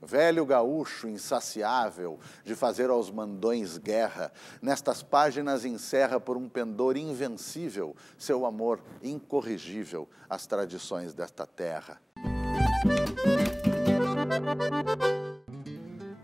velho gaúcho insaciável de fazer aos mandões guerra, nestas páginas encerra por um pendor invencível seu amor incorrigível às tradições desta terra.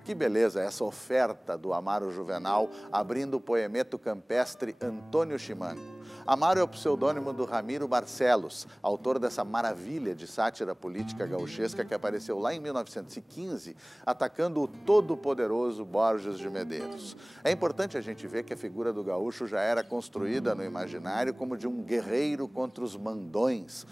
Que beleza essa oferta do Amaro Juvenal abrindo o poemeto campestre Antônio Chimango. Amaro é o pseudônimo do Ramiro Barcelos, autor dessa maravilha de sátira política gauchesca que apareceu lá em 1915, atacando o todo-poderoso Borges de Medeiros. É importante a gente ver que a figura do gaúcho já era construída no imaginário como de um guerreiro contra os mandões,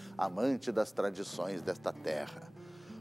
amante das tradições desta terra.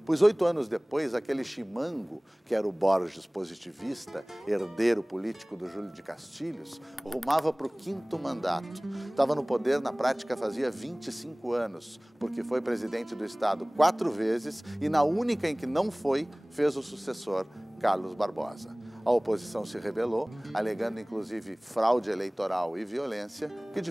Pois oito anos depois, aquele chimango, que era o Borges positivista, herdeiro político do Júlio de Castilhos, rumava para o quinto mandato. Estava no poder, na prática, fazia 25 anos, porque foi presidente do Estado quatro vezes e, na única em que não foi, fez o sucessor, Carlos Barbosa. A oposição se rebelou, alegando inclusive fraude eleitoral e violência, que de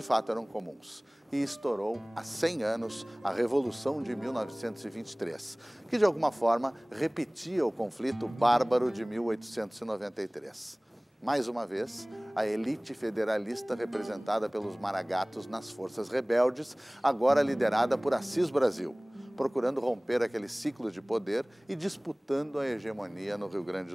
fato eram comuns. E estourou há 100 anos a Revolução de 1923, que de alguma forma repetia o conflito bárbaro de 1893. Mais uma vez, a elite federalista representada pelos maragatos nas forças rebeldes, agora liderada por Assis Brasil, procurando romper aquele ciclo de poder e disputando a hegemonia no Rio Grande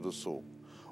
do Sul.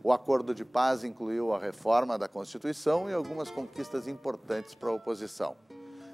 O acordo de paz incluiu a reforma da Constituição e algumas conquistas importantes para a oposição.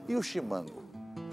E o Chimango?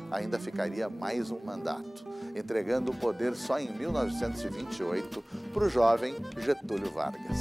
Ainda ficaria mais um mandato, entregando o poder só em 1928 para o jovem Getúlio Vargas.